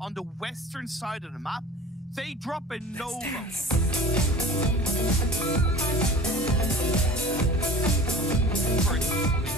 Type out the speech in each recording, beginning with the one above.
on the western side of the map. They drop a Nova.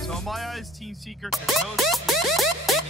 So in my eyes, Team Seeker, there's no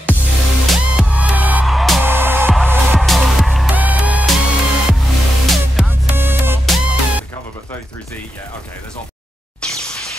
The cover, but 33Z, yeah, okay, there's off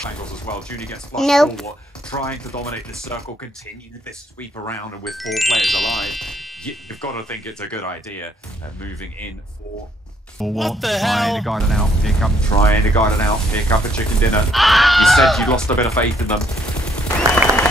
angles as well. Junior gets flushed Nope. forward, trying to dominate this circle, continue this sweep around, and with four players alive, you- you've got to think it's a good idea uh, moving in for What the trying hell? to guide it out. Here comes trying to guide it out. Here comes a chicken dinner. You said you lost a bit of faith in them. Seems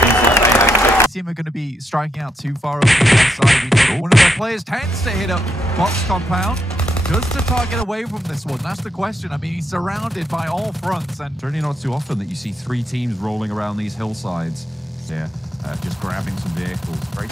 they have team are going to be striking out too far over the left side. We got one of their players tends to hit up box compound. Does the target away from this one? That's the question. I mean, he's surrounded by all fronts, and it's Certainly not too often that you see three teams rolling around these hillsides. Yeah, uh, just grabbing some vehicles. Very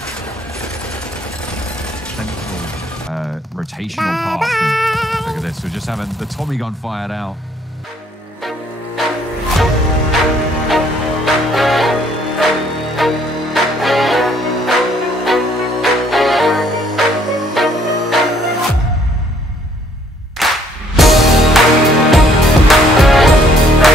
central uh, rotational path. Look at this. We're just having the Tommy gun fired out.